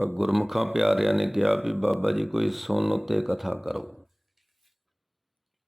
ਗੁਰਮੁਖਾਂ ਪਿਆਰਿਆਂ ਨੇ ਕਿਹਾ ਵੀ ਬਾਬਾ ਜੀ, ਕੋਈ ਸੁੰਨ ਉੱਤੇ ਕਥਾ ਕਰੋ।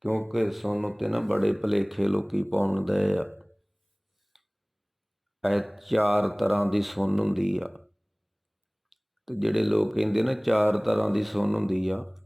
ਕਿਉਂਕਿ ਸੁੰਨ ਉੱਤੇ ਨਾ ਬੜੇ ਭੁਲੇਖੇ ਲੋਕੀ ਪਾਉਣ ਦੇ ਆ। ਇਹ ਚਾਰ ਤਰ੍ਹਾਂ ਦੀ ਸੁੰਨ ਹੁੰਦੀ ਆ। ਤੇ ਜਿਹੜੇ ਲੋਕ ਕਹਿੰਦੇ ਨਾ ਚਾਰ ਤਰ੍ਹਾਂ ਦੀ ਸੁੰਨ ਹੁੰਦੀ ਆ,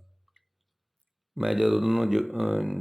ਮੈਂ ਜਦੋਂ ਉਹਨਾਂ ਜ-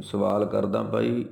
ਸਵਾਲ ਕਰਦਾ ਭਾਈ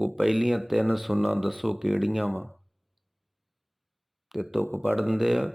ਉਹ ਪਹਿਲੀਆਂ ਤਿੰਨ ਸੁੰਨਾਂ ਦੱਸੋ ਕਿਹੜੀਆਂ ਵਾ? ਤੇ ਤੁਕ ਪੜ ਦਿੰਦੇ ਆ।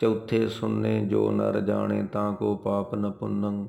ਚੌਥੇ ਸੁੰਨੇ ਜੋ ਨਰ ਜਾਣੇ ਤਾਂ ਕੋ ਪਾਪ ਨ ਪੁੰਨੰ।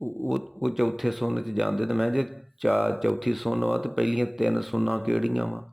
ਉਹ, ਉਹ- ਚੌਥੇ ਸੁੰਨ ਚ ਜਾਂਦੇ ਤੇ ਮੈਂ ਜੇ ਚਾ ਚੌਥੀ ਸੁੰਨ ਵਾ ਤੇ ਪਹਿਲੀਆਂ ਤਿੰਨ ਸੁੰਨਾਂ ਕਿਹੜੀਆਂ ਵਾ?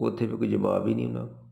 ਉੱਥੇ ਵੀ ਕੋਈ ਜਵਾਬ ਹੀ ਨਹੀਂ ਉਹਨਾਂ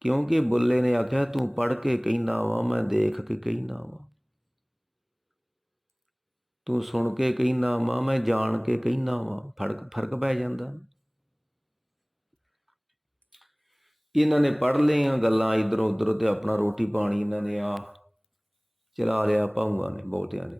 ਕਿਉਂਕਿ ਬੁੱਲੇ ਨੇ ਆਖਿਆ, ਤੂੰ ਪੜ ਕੇ ਕਹਿੰਦਾ ਵਾ, ਮੈਂ ਦੇਖ ਕੇ ਕਹਿੰਦਾ ਵਾ। ਤੂੰ ਸੁਣ ਕੇ ਕਹਿੰਦਾ ਵਾ, ਮੈਂ ਜਾਣ ਕੇ ਕਹਿੰਦਾ ਵਾ। ਫ਼ਰਕ ਫ਼ਰਕ ਪੈ ਜਾਂਦਾ। ਇਹਨਾਂ ਨੇ ਪੜ ਲਈਆਂ ਗੱਲਾਂ ਇਧਰੋਂ ਉਧਰੋਂ ਤੇ ਆਪਣਾ ਰੋਟੀ ਪਾਣੀ ਇਹਨਾਂ ਨੇ ਆ ਚਲਾ ਲਿਆ ਭਾਊਆਂ ਨੇ, ਬਹੁਤਿਆਂ ਨੇ।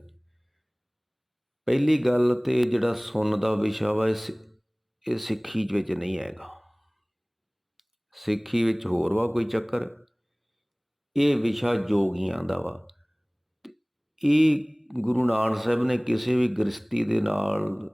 ਪਹਿਲੀ ਗੱਲ ਤੇ ਜਿਹੜਾ ਸੁਣ ਦਾ ਵਿਸ਼ਾ ਵਾ, ਇਹ ਸਿ- ਇਹ ਸਿੱਖੀ ਚ ਵਿੱਚ ਨਹੀਂ ਹੈਗਾ। ਸਿੱਖੀ ਵਿੱਚ ਹੋਰ ਵਾ ਕੋਈ ਚੱਕਰ? ਇਹ ਵਿਸ਼ਾ ਜੋਗੀਆਂ ਦਾ ਵਾ। ਤੇ ਇਹ ਗੁਰੂ ਨਾਨਕ ਸਾਹਿਬ ਨੇ ਕਿਸੇ ਵੀ ਗ੍ਰਸਤੀ ਦੇ ਨਾਲ,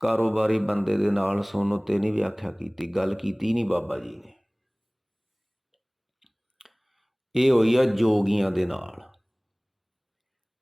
ਕਾਰੋਬਾਰੀ ਬੰਦੇ ਦੇ ਨਾਲ ਸੁਣ ਉੱਤੇ ਨਹੀਂ ਵਿਆਖਿਆ ਕੀਤੀ। ਗੱਲ ਕੀਤੀ ਨਹੀਂ ਬਾਬਾ ਜੀ ਨੇ। ਇਹ ਹੋਈ ਆ ਜੋਗੀਆਂ ਦੇ ਨਾਲ।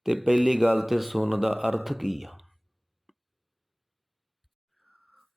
ਤੇ ਪਹਿਲੀ ਗੱਲ ਤੇ ਸੁਣ ਦਾ ਅਰਥ ਕੀ ਆ?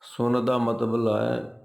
ਸੁਣ ਦਾ ਮਤਲਬ ਹੈ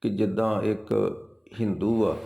ਕਿ ਜਿੱਦਾਂ ਇੱਕ ਹਿੰਦੂ ਆ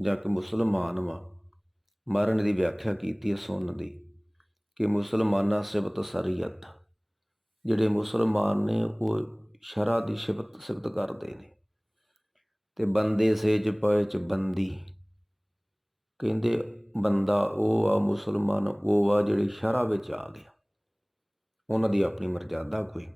ਜਾਂ ਕਿ ਮੁਸਲਮਾਨ ਵਾ, ਮਰਨ ਦੀ ਵਿਆਖਿਆ ਕੀਤੀ ਹੈ ਸੁਣ ਦੀ ਕਿ ਮੁਸਲਮਾਨਾਂ ਸਿਫਤ ਸਰੀਅਤ, ਜਿਹੜੇ ਮੁਸਲਮਾਨ ਨੇ ਉਹ ਸ਼ਰਾ ਦੀ ਸਿਫਤ ਸਿਫਤ ਕਰਦੇ ਨੇ। ਤੇ ਬੰਦੇ ਸੇਜ ਪਏ ਚ ਬੰਦੀ। ਕਹਿੰਦੇ, ਬੰਦਾ ਉਹ ਆ ਮੁਸਲਮਾਨ, ਉਹ ਆ ਜਿਹੜੇ ਸ਼ਰਾ ਵਿੱਚ ਆ ਗਿਆ। ਉਹਨਾਂ ਦੀ ਆਪਣੀ ਮਰਜ਼ਾਦਾ ਕੋਈ।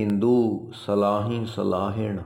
ਹਿੰਦੂ ਸਲਾਹੀ ਸਲਾਹਣ।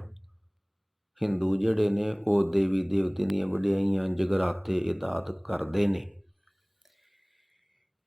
ਹਿੰਦੂ ਜਿਹੜੇ ਨੇ, ਉਹ ਦੇਵੀ ਦੇਵਤੇ ਦੀਆਂ ਵਡਿਆਈਆਂ, ਜਗਰਾਤੇ, ਇਦਾਤ ਕਰਦੇ ਨੇ।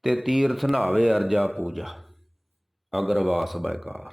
ਤੇ ਤੀਰਥ ਨਾਵੇ ਅਰਜਾ ਪੂਜਾ, ਅਗਰਵਾਸ ਬੈਕਾਰ।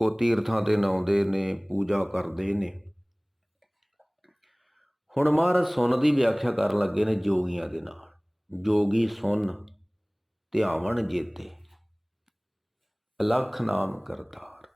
ਉਹ ਤੀਰਥਾਂ ਤੇ ਨਾਉਂਦੇ ਨੇ, ਪੂਜਾ ਕਰਦੇ ਨੇ। ਹੁਣ ਮਹਾਰਾਜ ਸੁਣ ਦੀ ਵਿਆਖਿਆ ਕਰਨ ਲੱਗੇ ਨੇ ਜੋਗੀਆਂ ਦੇ ਨਾਲ। ਜੋਗੀ ਸੁਣ ਧਿਆਵਣ ਜੇਤੇ। ਅਲਖ ਨਾਮ ਕਰਤਾਰ।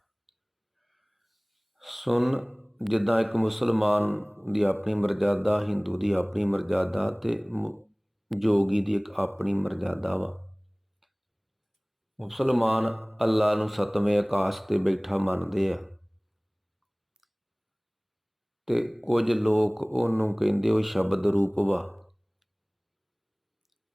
ਸੁਣ ਜਿੱਦਾਂ ਇੱਕ ਮੁਸਲਮਾਨ ਦੀ ਆਪਣੀ ਮਰਜ਼ਾਦਾ, ਹਿੰਦੂ ਦੀ ਆਪਣੀ ਮਰਜ਼ਾਦਾ ਤੇ ਮੁ- ਜੋਗੀ ਦੀ ਇੱਕ ਆਪਣੀ ਮਰਜ਼ਾਦਾ ਵਾ। ਮੁਸਲਮਾਨ ਅੱਲਾ ਨੂੰ ਸਤਵੇਂ ਆਕਾਸ਼ ਤੇ ਬੈਠਾ ਮੰਨਦੇ ਆ। ਤੇ ਕੁਝ ਲੋਕ ਉਹਨੂੰ ਕਹਿੰਦੇ ਉਹ ਸ਼ਬਦ ਰੂਪ ਵਾ।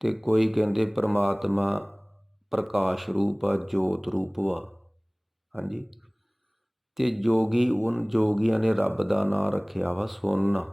ਅਤੇ ਕੋਈ ਕਹਿੰਦੇ ਪਰਮਾਤਮਾ ਪ੍ਰਕਾਸ਼ ਰੂਪ ਆ, ਜੋਤ ਰੂਪ ਵਾ। ਹਾਂਜੀ। ਅਤੇ ਜੋਗੀ ਉਹ ਜੋਗੀਆਂ ਨੇ ਰੱਬ ਦਾ ਨਾਂ ਰੱਖਿਆ ਵਾ ਸੁਣ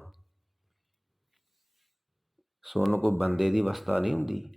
ਸੁਣ ਕੋਈ ਬੰਦੇ ਦੀ ਅਵਸਥਾ ਨਹੀਂ ਹੁੰਦੀ।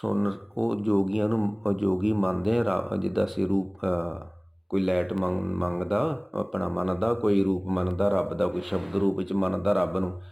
ਸੁਣ ਉਹ ਜੋਗੀਆਂ ਨੂੰ ਜੋਗੀ ਮੰਨਦੇ ਆ ਜਿੱਦਾਂ ਅਸੀਂ ਰੂਪ ਕੋਈ ਲੈਟ ਮੰਗ, ਮੰਗਦਾ, ਆਪਣਾ ਮੰਨਦਾ, ਕੋਈ ਰੂਪ ਮੰਨਦਾ, ਰੱਬ ਦਾ ਕੋਈ ਸ਼ਬਦ ਰੂਪ ਵਿੱਚ ਮੰਨਦਾ ਰੱਬ ਨੂੰ।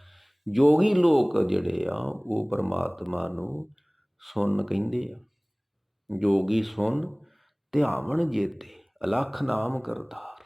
ਜੋਗੀ ਲੋਕ ਜਿਹੜੇ ਆ, ਉਹ ਪਰਮਾਤਮਾ ਨੂੰ ਸੁਣ ਕਹਿੰਦੇ ਆ। ਜੋਗੀ ਸੁਣ ਧਿਆਵਣ ਜੇਤੇ, ਅਲਖ ਨਾਮ ਕਰਤਾਰ।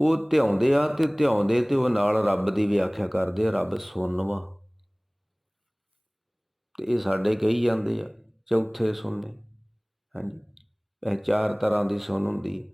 ਉਹ ਧਿਆਉਂਦੇ ਆ ਤੇ ਧਿਆਉਂਦੇ ਤੇ ਉਹ ਨਾਲ ਰੱਬ ਦੀ ਵਿਆਖਿਆ ਕਰਦੇ ਆ, ਰੱਬ ਸੁਣ ਵਾ ਤੇ ਇਹ ਸਾਡੇ ਕਹੀ ਜਾਂਦੇ ਆ, ਚੌਥੇ ਸੁਣਨੇ। ਹਾਂਜੀ। ਚਾਰ ਤਰ੍ਹਾਂ ਦੀ ਸੁਣ ਹੁੰਦੀ। ਹੈ।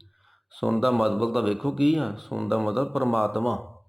ਸੁਣ ਦਾ ਮਤਲਬ ਤਾਂ ਵੇਖੋ ਕੀ ਆ, ਸੁਣ ਦਾ ਮਤਲਬ ਪਰਮਾਤਮਾ।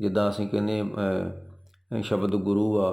ਜਿੱਦਾਂ ਅਸੀਂ ਕਹਿੰਦੇ ਸ਼ਬਦ ਗੁਰੂ ਆ,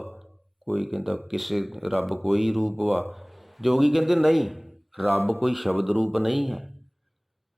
ਕੋਈ ਕਹਿੰਦਾ ਕਿਸੇ, ਰੱਬ ਕੋਈ ਰੂਪ ਵਾ ਜੋਗੀ ਕਹਿੰਦੇ ਨਹੀਂ, ਰੱਬ ਕੋਈ ਸ਼ਬਦ ਰੂਪ ਨਹੀਂ ਹੈ।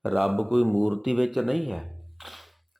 ਰੱਬ ਕੋਈ ਮੂਰਤੀ ਵਿੱਚ ਨਹੀਂ ਹੈ।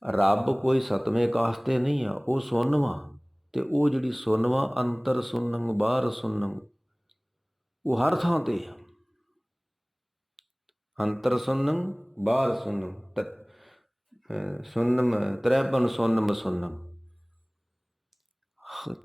ਰੱਬ ਕੋਈ ਸਤਵੇਂ ਆਕਾਸ਼ ਤੇ ਨਹੀਂ ਆ, ਉਹ ਸੁਣਵਾ ਤੇ ਉਹ ਜਿਹੜੀ ਸੁਣਵਾ ਅੰਤਰ ਸੁਣਨ, ਬਾਹਰ ਸੁਣਨ, ਉਹ ਹਰ ਥਾਂ ਤੇ ਆ। ਅੰਤਰ ਸੁਣਨ ਬਾਹਰ ਸੁਣਨ ਤ ਸੁਣਨ ਤ੍ਰੈਪਨ ਸੁਨਮ ਸੁਣਨ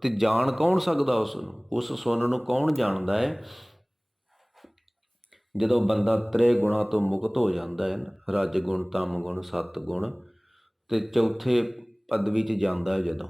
ਤੇ ਜਾਣ ਕੌਣ ਸਕਦਾ ਉਸ ਨੂੰ? ਉਸ ਸੁਣ ਨੂੰ ਕੌਣ ਜਾਣਦਾ ਹੈ? ਜਦੋਂ ਬੰਦਾ ਤ੍ਰੇ ਗੁਣਾ ਤੋਂ ਮੁਕਤ ਹੋ ਜਾਂਦਾ ਹੈ ਨਾ, ਰਜ ਗੁਣ, ਤਮ ਗੁਣ, ਸਤ ਗੁਣ, ਤੇ ਚੌਥੇ ਪਦਵੀ 'ਚ ਜਾਂਦਾ ਹੈ ਜਦੋਂ।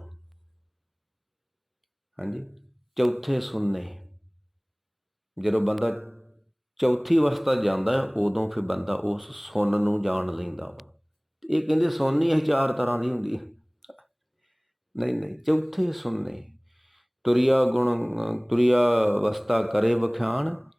ਹਾਂਜੀ? ਚੌਥੇ ਸੁਣਨੇ ਜਦੋਂ ਬੰਦਾ ਚੌਥੀ ਅਵਸਥਾ ਜਾਂਦਾ ਉਦੋਂ ਫਿਰ ਬੰਦਾ ਉਸ ਸੁਣ ਨੂੰ ਜਾਣ ਲੈਂਦਾ ਵਾ। ਇਹ ਕਹਿੰਦੇ ਸੁੰਨ ਹੀ ਚਾਰ ਤਰ੍ਹਾਂ ਦੀ ਹੁੰਦੀ ਨਹੀਂ ਨਹੀਂ ਚੌਥੇ ਸੁਣਨੇ ਤੁਰਿਆ ਗੁਣ ਅ, ਤੁਰਿਆ ਅਵਸਥਾ ਕਰੇ ਵਖਿਆਨ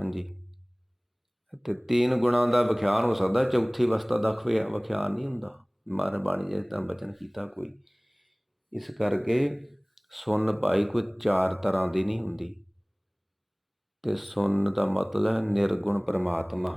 ਹਾਂਜੀ। ਤੇ ਤਿੰਨ ਗੁਣਾਂ ਦਾ ਵਿਖਿਆਨ ਹੋ ਸਕਦਾ ਚੌਥੀ ਅਵਸਥਾ ਦਾ ਵਿਖਿਆਨ ਨਹੀਂ ਹੁੰਦਾ। ਮਨ ਬਾਣੀ ਜੇ ਤਾਂ ਬਚਨ ਕੀਤਾ ਕੋਈ। ਇਸ ਕਰਕੇ ਸੁਣ ਭਾਈ ਕੋਈ ਚਾਰ ਤਰ੍ਹਾਂ ਦੀ ਨਹੀਂ ਹੁੰਦੀ। ਅਤੇ ਸੁਣ ਦਾ ਮਤਲਬ ਹੈ ਨਿਰਗੁਣ ਪਰਮਾਤਮਾ।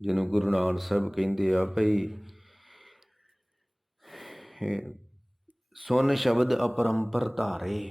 ਜਿਹਨੂੰ ਗੁਰੂ ਨਾਨਕ ਸਾਹਿਬ ਕਹਿੰਦੇ ਆ ਭਈ, ਇਹ ਸੁਨ ਸ਼ਬਦ ਅਪਰੰਪਰ ਧਾਰੇ।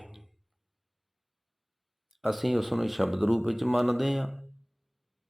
ਅਸੀਂ ਉਸ ਨੂੰ ਸ਼ਬਦ ਰੂਪ ਵਿੱਚ ਮੰਨਦੇ ਆ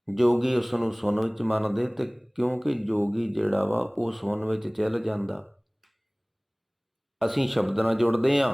ਜੋਗੀ ਉਸ ਨੂੰ ਸੁਣ ਵਿੱਚ ਮੰਨਦੇ ਤੇ ਕਿਉਂਕਿ ਜੋਗੀ ਜਿਹੜਾ ਵਾ ਉਹ ਸੁਣ ਵਿੱਚ ਚੱਲ ਜਾਂਦਾ। ਅਸੀਂ ਸ਼ਬਦ ਨਾਲ ਜੁੜਦੇ ਆ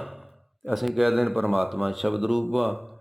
ਅਸੀਂ ਕਹਿੰਦੇ ਨੇ ਪਰਮਾਤਮਾ ਸ਼ਬਦ ਰੂਪ ਆ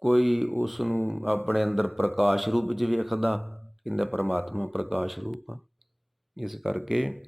ਕੋਈ ਉਸ ਨੂੰ ਆਪਣੇ ਅੰਦਰ ਪ੍ਰਕਾਸ਼ ਰੂਪ 'ਚ ਵੇਖਦਾ, ਕਹਿੰਦਾ ਪਰਮਾਤਮਾ ਪ੍ਰਕਾਸ਼ ਰੂਪ ਆ। ਇਸ ਕਰਕੇ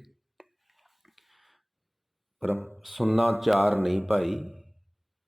ਪਰ ਸੁਨਣਾ ਚਾਰ ਨਹੀਂ ਭਾਈ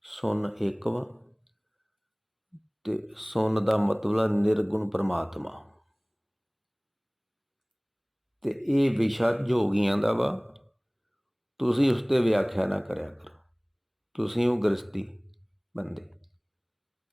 ਸੁਨ ਇੱਕ ਵਾ ਤੇ ਸੁਨ ਦਾ ਮਤਲਬ ਹੈ ਨਿਰਗੁਣ ਪਰਮਾਤਮਾ। ਤੇ ਇਹ ਵਿਸ਼ਾ ਜੋਗੀਆਂ ਦਾ ਵਾ, ਤੁਸੀਂ ਉਸ ਤੇ ਵਿਆਖਿਆ ਨਾ ਕਰਿਆ ਕਰੋ। ਤੁਸੀਂ ਉਹ ਗ੍ਰਸਤੀ ਬੰਦੇ।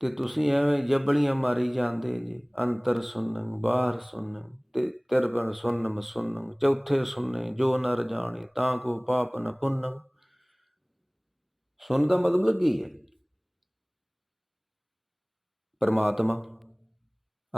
ਅਤੇ ਤੁਸੀਂ ਐਵੇਂ ਜਬਲੀਆਂ ਮਾਰੀ ਜਾਂਦੇ ਜੀ। ਅੰਤਰ ਸੁਨਨ ਬਾਹਰ ਸੁਨਨ ਤੇ ਤਿਰਬਨ ਸੁਨਮ ਸੁਨਨ ਚੌਥੇ ਸੁਨੇ ਜੋ ਨਰ ਜਾਣੇ ਤਾਂ ਕੋ ਪਾਪ ਨ ਪੁੰਨ ਸੁਨ ਦਾ ਮਤਲਬ ਕੀ ਹੈ। ਪਰਮਾਤਮਾ,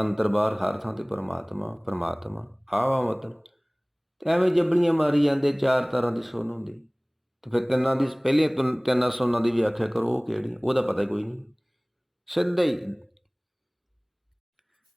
ਅੰਤਰ ਬਾਹਰ ਹਰ ਥਾਂ ਤੇ ਪਰਮਾਤਮਾ ਪਰਮਾਤਮਾ, ਆਵਾ ਮਤਲਬ। ਤੇ ਐਵੇਂ ਜਬਲੀਆਂ ਮਾਰੀ ਜਾਂਦੇ ਚਾਰ ਤਰ੍ਹਾਂ ਦੀ ਸੁਨ ਹੁੰਦੀ। ਤੇ ਫਿਰ ਤਿੰਨਾਂ ਦੀ, ਪਹਿਲੇ ਤਿੰਨਾਂ ਸੁਨਾਂ ਦੀ ਵਿਆਖਿਆ ਕਰੋ ਉਹ ਕਿਹੜੀ, ਉਹਦਾ ਪਤਾ ਕੋਈ ਨਹੀਂ। ਸਿੱਧਾ ਹੀ।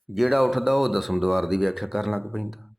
ਜਿਹੜਾ ਉੱਠਦਾ ਉਹ ਦਸਮ ਦੁਆਰ ਦੀ ਵਿਆਖਿਆ ਕਰਨ ਲੱਗ ਪੈਂਦਾ।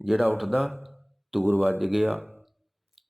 ਜਿਹੜਾ ਉੱਠਦਾ, ਤੂਰ ਵੱਜ ਗਿਆ,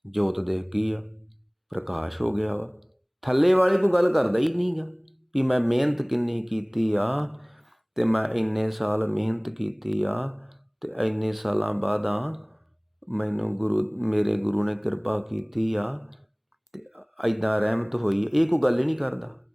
ਜੋਤ ਦੇਖ ਕੀ ਆ, ਪ੍ਰਕਾਸ਼ ਹੋ ਗਿਆ ਵਾ। ਥੱਲੇ ਵਾਲੇ ਕੋਈ ਗੱਲ ਕਰਦਾ ਹੀ ਨਹੀਂਗਾ ਵੀ ਮੈਂ ਮਿਹਨਤ ਕਿੰਨੀ ਕੀਤੀ ਆ ਤੇ ਮੈਂ ਇੰਨੇ ਸਾਲ ਮਿਹਨਤ ਕੀਤੀ ਆ ਤੇ ਇੰਨੇ ਸਾਲਾਂ ਬਾਅਦ ਆ ਮੈਨੂੰ ਗੁਰੂ, ਮੇਰੇ ਗੁਰੂ ਨੇ ਕਿਰਪਾ ਕੀਤੀ ਆ ਤੇ ਐਦਾਂ ਰਹਿਮਤ ਹੋਈ। ਇਹ ਕੋਈ ਗੱਲ ਹੀ ਨਹੀਂ ਕਰਦਾ।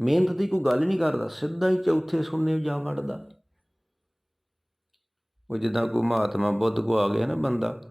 ਮਿਹਨਤ ਦੀ ਕੋਈ ਗੱਲ ਨਹੀਂ ਕਰਦਾ, ਸਿੱਧਾ ਹੀ ਚੌਥੇ ਸੁਣਨੇ ਜਾ ਵੜਦਾ। ਉਹ ਜਿੱਦਾਂ ਕੋਈ ਮਹਾਤਮਾ ਬੁੱਧ ਕੋ ਆ ਗਿਆ ਨਾ ਬੰਦਾ,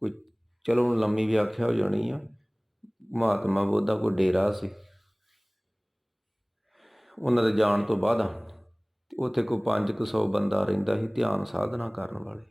ਕੋਈ ਚਲੋ ਹੁਣ ਲੰਮੀ ਵਿਆਖਿਆ ਹੋ ਜਾਣੀ ਆ, ਮਹਾਤਮਾ ਬੁੱਧ ਦਾ ਕੋਈ ਡੇਰਾ ਸੀ। ਉਹਨਾਂ ਦੇ ਜਾਣ ਤੋਂ ਬਾਅਦ ਉੱਥੇ ਕੋਈ 500 ਬੰਦਾ ਰਹਿੰਦਾ ਸੀ ਧਿਆਨ ਸਾਧਨਾ ਕਰਨ ਵਾਲੇ।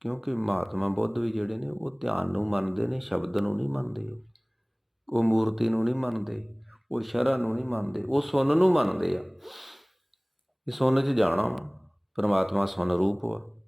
ਕਿਉਂਕਿ ਮਹਾਤਮਾ ਬੁੱਧ ਵੀ ਜਿਹੜੇ ਨੇ ਉਹ ਧਿਆਨ ਨੂੰ ਮੰਨਦੇ ਨੇ, ਸ਼ਬਦ ਨੂੰ ਨਹੀਂ ਮੰਨਦੇ ਉਹ ਮੂਰਤੀ ਨੂੰ ਨਹੀਂ ਮੰਨਦੇ। ਉਹ ਸ਼ਰ੍ਹਾ ਨੂੰ ਨਹੀਂ ਮੰਨਦੇ, ਉਹ ਸੁਣ ਨੂੰ ਮੰਨਦੇ ਆ। ਇਹ ਸੁਣ 'ਚ ਜਾਣਾ ਵਾ, ਪਰਮਾਤਮਾ ਸੁਣ ਰੂਪ ਵਾ।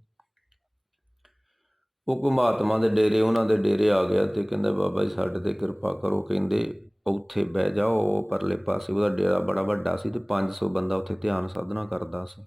ਉਹ ਕੋ ਮਹਾਤਮਾ ਦੇ ਡੇਰੇ, ਉਹਨਾਂ ਦੇ ਡੇਰੇ ਆ ਗਿਆ ਤੇ ਕਹਿੰਦਾ, ਬਾਬਾ ਜੀ, ਸਾਡੇ ਤੇ ਕਿਰਪਾ ਕਰੋ। ਕਹਿੰਦੇ, ਉੱਥੇ ਬਹਿ ਜਾਓ ਪਰਲੇ ਪਾਸੇ, ਉਹਦਾ ਡੇਰਾ ਬੜਾ ਵੱਡਾ ਸੀ ਤੇ 500 ਬੰਦਾ ਉੱਥੇ ਧਿਆਨ ਸਾਧਨਾ ਕਰਦਾ ਸੀ।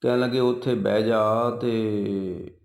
ਕਹਿਣ ਲੱਗੇ, ਉੱਥੇ ਬਹਿ ਜਾ ਤੇ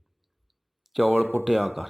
ਚੌਲ ਕੁੱਟਿਆ ਕਰ।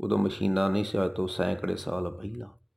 ਉਦੋਂ ਮਸ਼ੀਨਾਂ ਨਹੀਂ ਸੀ ਅੱਜ ਤੋਂ ਸੈਂਕੜੇ ਸਾਲ ਪਹਿਲਾਂ।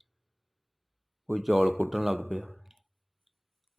ਕੋਈ ਚੌਲ ਕੁੱਟਣ ਲੱਗ ਪਿਆ।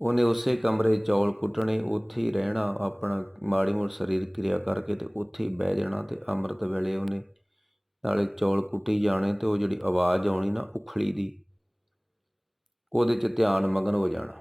ਉਹਨੇ ਉਸੇ ਕਮਰੇ ਚੌਲ ਕੁੱਟਣੇ, ਉੱਥੇ ਹੀ ਰਹਿਣਾ, ਆਪਣਾ ਮਾੜੀ ਮੋਟੀ ਸਰੀਰਕ ਕਿਰਿਆ ਕਰਕੇ ਅਤੇ ਉੱਥੇ ਹੀ ਬਹਿ ਜਾਣਾ ਅਤੇ ਅੰਮ੍ਰਿਤ ਵੇਲੇ ਉਹਨੇ ਨਾਲੇ ਚੌਲ ਕੁੱਟੀ ਜਾਣੇ ਅਤੇ ਉਹ ਜਿਹੜੀ ਆਵਾਜ਼ ਆਉਣੀ ਨਾ ਉਖਲੀ ਦੀ, ਉਹਦੇ 'ਚ ਧਿਆਨ ਮਗਨ ਹੋ ਜਾਣਾ।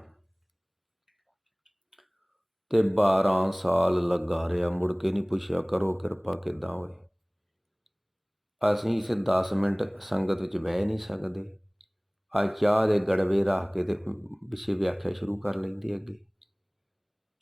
ਤੇ 12 ਸਾਲ ਲੱਗਾ ਰਿਹਾ, ਮੁੜ ਕੇ ਨਹੀਂ ਪੁੱਛਿਆ, ਕਰੋ ਕਿਰਪਾ ਕਿੱਦਾਂ ਹੋਏ। ਅਸੀਂ ਇਸੇ 10 ਮਿੰਟ ਸੰਗਤ ਵਿੱਚ ਬਹਿ ਨਹੀਂ ਸਕਦੇ। ਆ ਚਾਹ ਦੇ ਗੜਵੇ ਰੱਖ ਕੇ ਅਤੇ ਪਿੱਛੇ ਵਿਆਖਿਆ ਸ਼ੁਰੂ ਕਰ ਲੈਂਦੇ ਅੱਗੇ।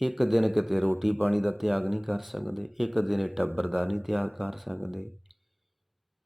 ਇੱਕ ਦਿਨ ਕਿਤੇ ਰੋਟੀ ਪਾਣੀ ਦਾ ਤਿਆਗ ਨਹੀਂ ਕਰ ਸਕਦੇ, ਇੱਕ ਦਿਨ ਟੱਬਰ ਦਾ ਨਹੀਂ ਤਿਆਗ ਕਰ ਸਕਦੇ।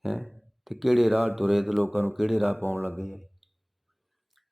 ਹੈਂ? ਅਤੇ ਕਿਹੜੇ ਰਾਹ ਤੁਰੇ ਅਤੇ ਲੋਕਾਂ ਨੂੰ ਕਿਹੜੇ ਰਾਹ ਪਾਉਣ ਲੱਗੇ ਆ?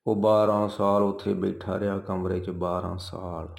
ਉਹ 12 ਸਾਲ ਉੱਥੇ ਬੈਠਾ ਰਿਹਾ ਕਮਰੇ 'ਚ 12 ਸਾਲ।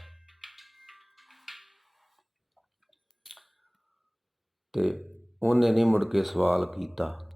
ਤੇ ਉਹਨੇ ਨਹੀਂ ਮੁੜ ਕੇ ਸਵਾਲ ਕੀਤਾ।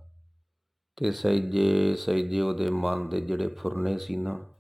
ਅਤੇ ਸਹਿਜੇ ਸਹਿਜੇ ਉਹਦੇ ਮਨ ਦੇ ਜਿਹੜੇ ਫੁਰਨੇ ਸੀ ਨਾ,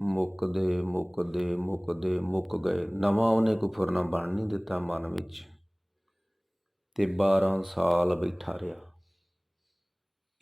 ਮੁੱਕਦੇ ਮੁੱਕਦੇ ਮੁੱਕਦੇ, ਮੁੱਕ ਗਏ। ਨਵਾਂ ਉਹਨੇ ਕੋਈ ਫੁਰਨਾ ਬਣ ਨਹੀਂ ਦਿੱਤਾ ਮਨ ਵਿੱਚ ਤੇ 12 ਸਾਲ ਬੈਠਾ ਰਿਹਾ।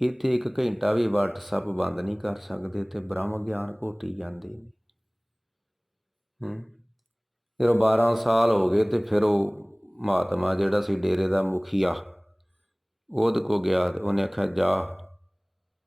ਇੱਥੇ ਇੱਕ ਘੰਟਾ ਵੀ WhatsApp ਬੰਦ ਨਹੀਂ ਕਰ ਸਕਦੇ ਤੇ ਬ੍ਰਹਮ ਗਿਆਨ ਘੋਟੀ ਜਾਂਦੇ ਨੇ। ਹੂੰ। ਜਦੋਂ 12 ਸਾਲ ਹੋ ਗਏ ਤੇ ਫਿਰ ਉਹ ਮਹਾਤਮਾ ਜਿਹੜਾ ਸੀ ਡੇਰੇ ਦਾ ਮੁਖੀਆ ਉਹਦੇ ਕੋਲ ਗਿਆ ਤੇ ਉਹਨੇ ਆਖਿਆ, ਜਾ,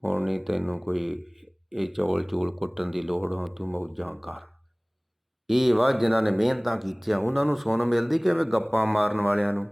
ਹੁਣ ਨਹੀਂ ਤੈਨੂੰ ਕੋਈ ਇਹ ਚੌਲ ਚੂਲ ਕੁੱਟਣ ਦੀ ਲੋੜ ਹੋ ਤੂੰ ਮੌਜਾਂ ਕਰ। ਇਹ ਵਾ ਜਿਨ੍ਹਾਂ ਨੇ ਮਿਹਨਤਾਂ ਕੀਤੀਆਂ, ਉਹਨਾਂ ਨੂੰ ਸੁਣ ਮਿਲਦੀ ਕਿ ਐਵੇਂ ਗੱਪਾਂ ਮਾਰਨ ਵਾਲਿਆਂ ਨੂੰ?